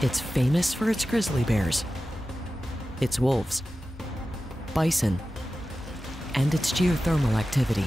It's famous for its grizzly bears, its wolves, bison, and its geothermal activity.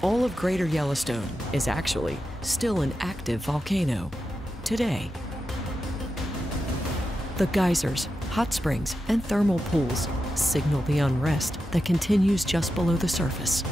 All of Greater Yellowstone is actually still an active volcano today. The geysers, hot springs, and thermal pools signal the unrest that continues just below the surface.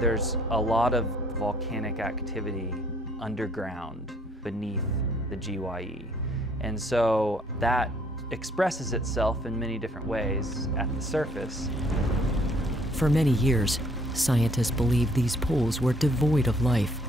There's a lot of volcanic activity underground beneath the GYE. And so that expresses itself in many different ways at the surface. For many years, scientists believed these pools were devoid of life.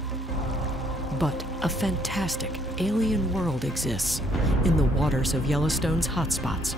But a fantastic alien world exists in the waters of Yellowstone's hotspots.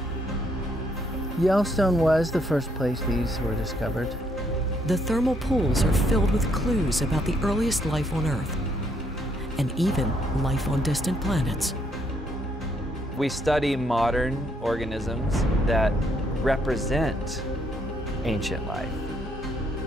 Yellowstone was the first place these were discovered. The thermal pools are filled with clues about the earliest life on Earth, and even life on distant planets. We study modern organisms that represent ancient life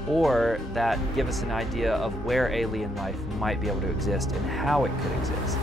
or that give us an idea of where alien life might be able to exist and how it could exist.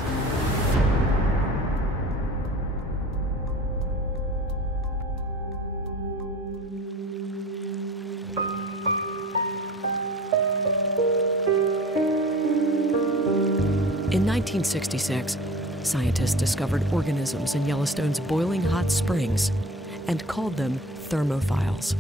In 1966, scientists discovered organisms in Yellowstone's boiling hot springs and called them thermophiles.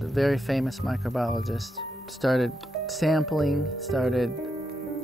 A very famous microbiologist started sampling, started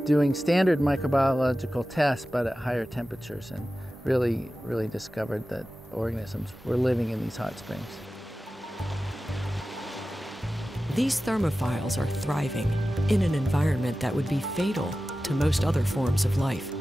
doing standard microbiological tests, but at higher temperatures, and really, really discovered that organisms were living in these hot springs. These thermophiles are thriving in an environment that would be fatal to most other forms of life.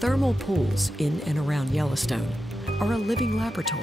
Thermal pools in and around Yellowstone are a living laboratory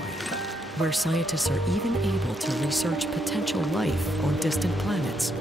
where scientists are even able to research potential life on distant planets.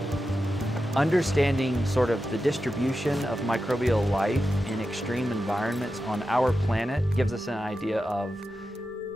Understanding sort of the distribution of microbial life in extreme environments on our planet gives us an idea of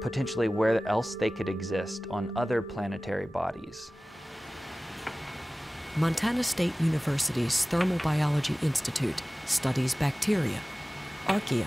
potentially where else they could exist on other planetary bodies. Montana State University's Thermal Biology Institute studies bacteria, archaea,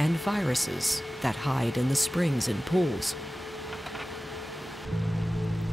and viruses that hide in the springs and pools.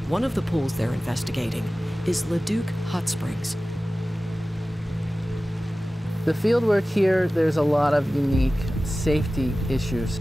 One of the pools they're investigating is LaDuke Hot Springs. The fieldwork here, there's a lot of unique safety issues.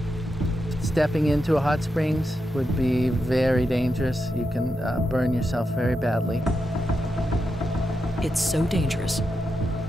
Stepping into a hot springs would be very dangerous. You can uh, burn yourself very badly. It's so dangerous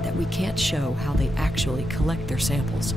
that we can't show how they actually collect their samples.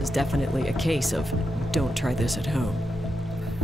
It's definitely a case of don't try this at home.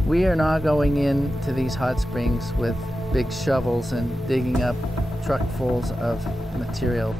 We are not going into these hot springs with big shovels and digging up truckfuls of material.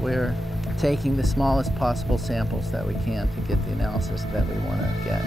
We're taking the smallest possible samples that we can to get the analysis that we want to get.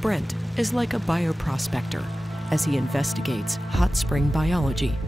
Brent is like a bioprospector as he investigates hot spring biology.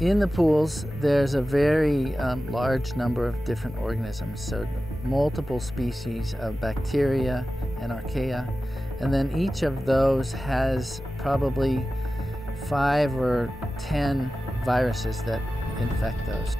In the pools, there's a very um, large number of different organisms, so multiple species of bacteria and archaea, and then each of those has probably five or ten viruses that infect those.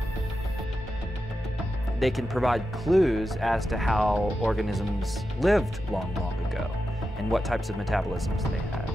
They can provide clues as to how organisms lived long, long ago and what types of metabolisms they had.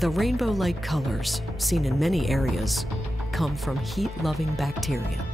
The rainbow like colors seen in many areas come from heat loving bacteria.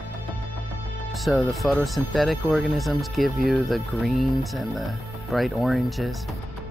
So the photosynthetic organisms give you the greens and the bright oranges.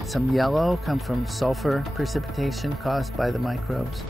Some yellow come from sulfur precipitation caused by the microbes.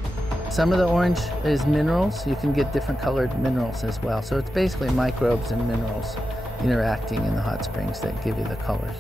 Some of the orange is minerals. You can get different colored minerals as well. So it's basically microbes and minerals interacting in the hot springs that give you the colors.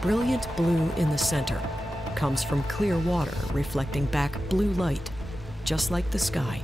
Brilliant blue in the center comes from clear water reflecting back blue light, just like the sky.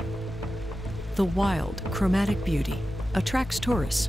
The wild, chromatic beauty attracts tourists,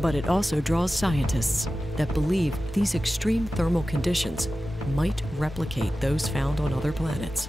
but it also draws scientists that believe these extreme thermal conditions might replicate those found on other planets.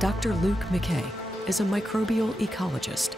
Dr. Luke McKay is a microbial ecologist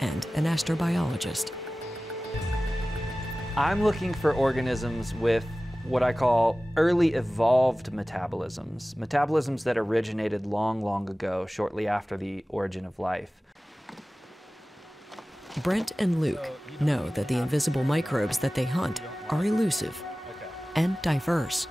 and an astrobiologist. I'm looking for organisms with what I call early evolved metabolisms, metabolisms that originated long, long ago, shortly after the origin of life. Brent and Luke know that the invisible microbes that they hunt are elusive and diverse.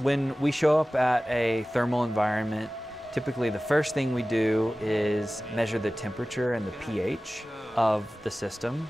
When we show up at a thermal environment, typically the first thing we do is measure the temperature and the pH of the system.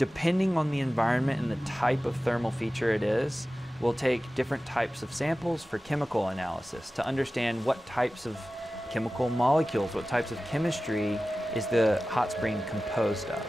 Depending on the environment and the type of thermal feature it is, we'll take different types of samples for chemical analysis to understand what types of chemical molecules, what types of chemistry is the hot spring composed of.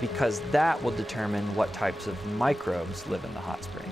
Because that will determine what types of microbes live in the hot spring.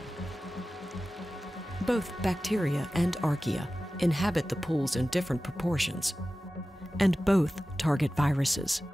Both bacteria and archaea inhabit the pools in different proportions, and both target viruses.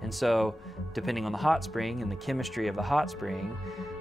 And so, depending on the hot spring and the chemistry of the hot spring,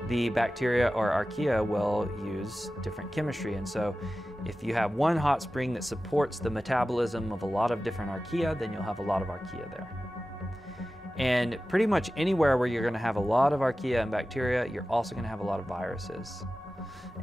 the bacteria or archaea will use different chemistry. And so, if you have one hot spring that supports the metabolism of a lot of different archaea, then you'll have a lot of archaea there. And pretty much anywhere where you're going to have a lot of archaea and bacteria, you're also going to have a lot of viruses.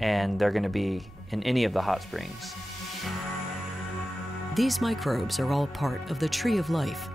And they're going to be in any of the hot springs. These microbes are all part of the tree of life.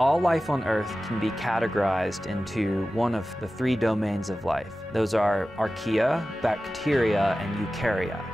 All life on Earth can be categorized into one of the three domains of life. Those are archaea, bacteria, and eukarya.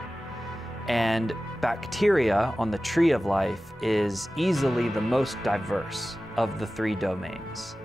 And bacteria on the tree of life is easily the most diverse of the three domains.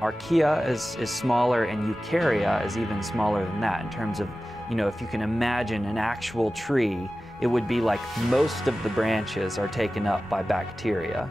Archaea is, is smaller and eukarya is even smaller than that in terms of, you know, if you can imagine an actual tree, it would be like most of the branches are taken up by bacteria.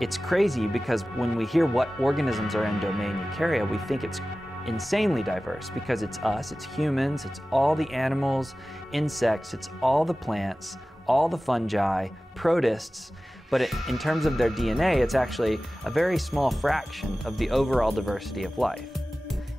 It's crazy because when we hear what organisms are in domain eukarya, we think it's insanely diverse because it's us, it's humans, it's all the animals, insects, it's all the plants, all the fungi, protists, but it, in terms of their DNA, it's actually a very small fraction of the overall diversity of life.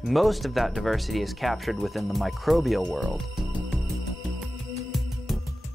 Most of that diversity is captured within the microbial world.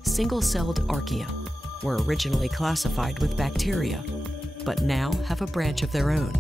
Single-celled archaea were originally classified with bacteria, but now have a branch of their own.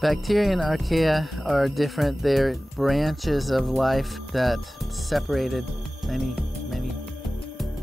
Bacteria and archaea are different. They're branches of life that separated many, many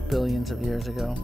billions of years ago.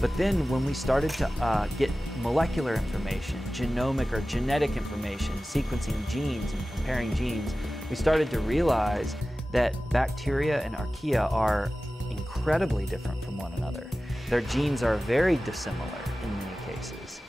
But then when we started to uh, get molecular information, genomic or genetic information, sequencing genes and comparing genes, we started to realize that bacteria and archaea are incredibly different from one another. Their genes are very dissimilar in many cases.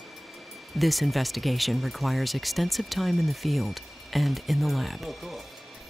This investigation requires extensive time in the field and in the lab. Oh, cool.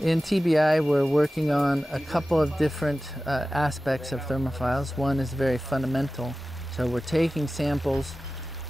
In TBI, we're working on a couple of different uh, aspects of thermophiles. One is very fundamental. So we're taking samples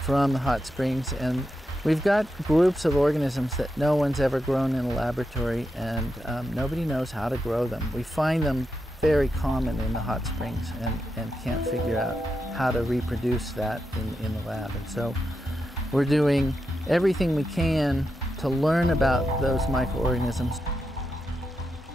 from the hot springs and we've got groups of organisms that no one's ever grown in a laboratory and um, nobody knows how to grow them. We find them very common in the hot springs and, and can't figure out how to reproduce that in, in the lab. And so we're doing everything we can to learn about those microorganisms.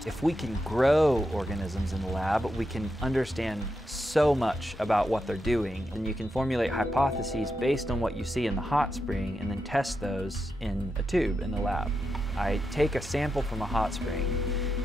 If we can grow organisms in the lab, we can understand so much about what they're doing. And you can formulate hypotheses based on what you see in the hot spring and then test those in a tube in the lab. I take a sample from a hot spring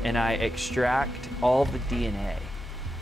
and I extract all the DNA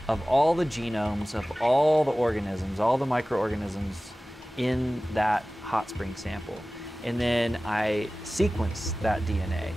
of all the genomes of all the organisms, all the microorganisms in that hot spring sample. And then I sequence that DNA.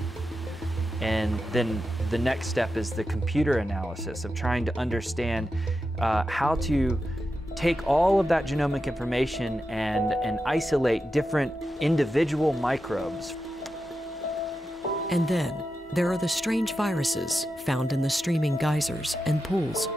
And then the next step is the computer analysis of trying to understand uh, how to take all of that genomic information and, and isolate different individual microbes. And then there are the strange viruses found in the streaming geysers and pools.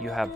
You have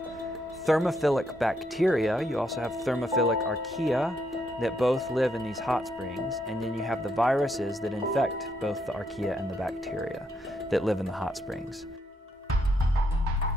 thermophilic bacteria, you also have thermophilic archaea that both live in these hot springs, and then you have the viruses that infect both the archaea and the bacteria that live in the hot springs.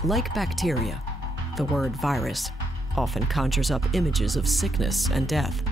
Like bacteria, the word virus often conjures up images of sickness and death.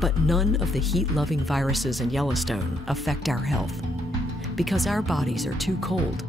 But none of the heat-loving viruses in Yellowstone affect our health because our bodies are too cold.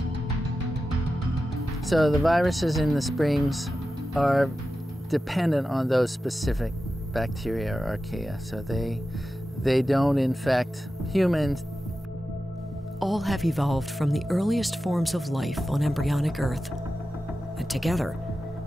So the viruses in the springs are dependent on those specific bacteria or archaea. So they, they don't infect humans. all have evolved from the earliest forms of life on embryonic Earth. And together,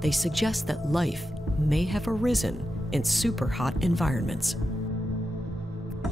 they suggest that life may have arisen in super hot environments.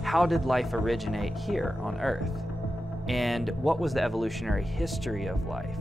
How did life originate here on Earth? And what was the evolutionary history of life?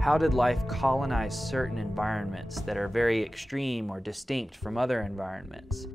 How did life colonize certain environments that are very extreme or distinct from other environments?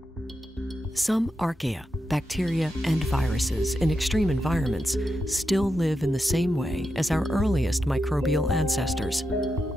Some archaea, bacteria, and viruses in extreme environments still live in the same way as our earliest microbial ancestors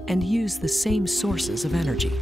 and use the same sources of energy.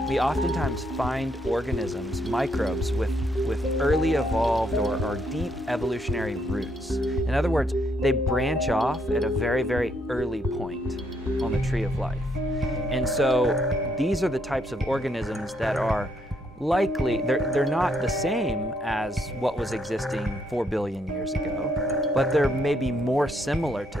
We oftentimes find organisms, microbes, with, with early evolved or, or deep evolutionary roots. In other words, they branch off at a very, very early point on the tree of life. And so these are the types of organisms that are likely, they're, they're not the same as what was existing 4 billion years ago, but they're maybe more similar to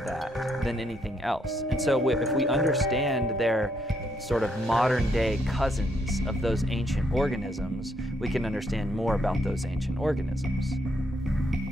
that than anything else. And so if we understand their sort of modern day cousins of those ancient organisms, we can understand more about those ancient organisms.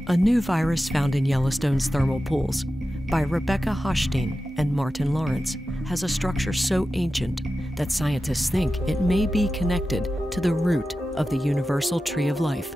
A new virus found in Yellowstone's thermal pools by Rebecca Hochstein and Martin Lawrence has a structure so ancient that scientists think it may be connected to the root of the universal tree of life.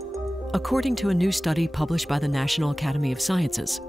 According to a new study published by the National Academy of Sciences,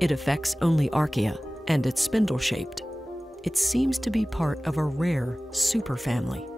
it affects only archaea and it's spindle shaped. It seems to be part of a rare superfamily.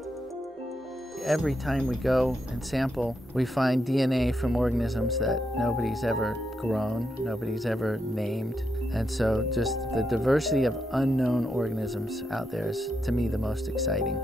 Every time we go and sample, we find DNA from organisms that nobody's ever grown, nobody's ever named. And so just the diversity of unknown organisms out there is, to me, the most exciting.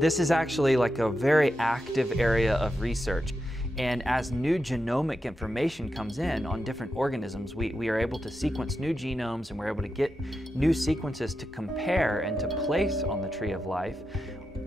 This is actually like a very active area of research. And as new genomic information comes in on different organisms, we, we are able to sequence new genomes and we're able to get new sequences to compare and to place on the tree of life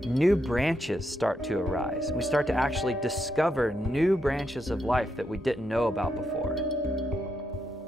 new branches start to arise. We start to actually discover new branches of life that we didn't know about before.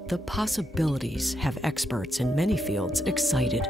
The possibilities have experts in many fields excited.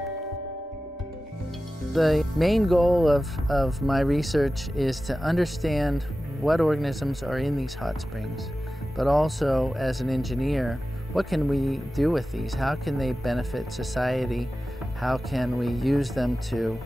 The main goal of, of my research is to understand what organisms are in these hot springs, but also as an engineer, what can we do with these? How can they benefit society? How can we use them to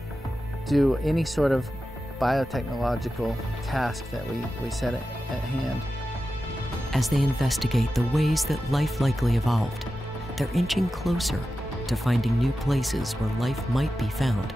do any sort of biotechnological task that we, we set at, at hand. As they investigate the ways that life likely evolved, they're inching closer to finding new places where life might be found.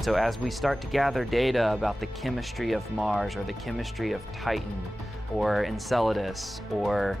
So as we start to gather data about the chemistry of Mars or the chemistry of Titan or Enceladus or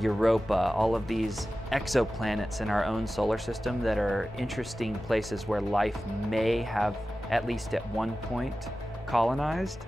Europa, all of these exoplanets in our own solar system that are interesting places where life may have, at least at one point, colonized,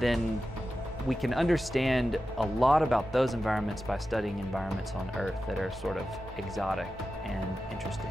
then we can understand a lot about those environments by studying environments on Earth that are sort of exotic and interesting.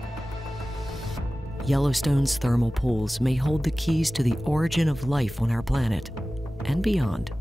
Yellowstone's thermal pools may hold the keys to the origin of life on our planet and beyond.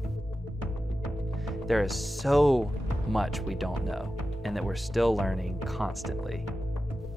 There is so much we don't know and that we're still learning constantly.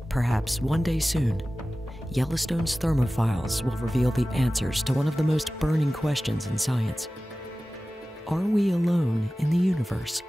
Perhaps one day soon, Yellowstone's thermophiles will reveal the answers to one of the most burning questions in science. Are we alone in the universe?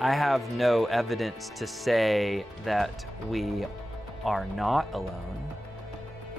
I have no evidence to say that we are not alone.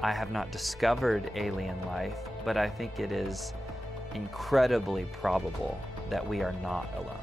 I have not discovered alien life, but I think it is incredibly probable that we are not alone.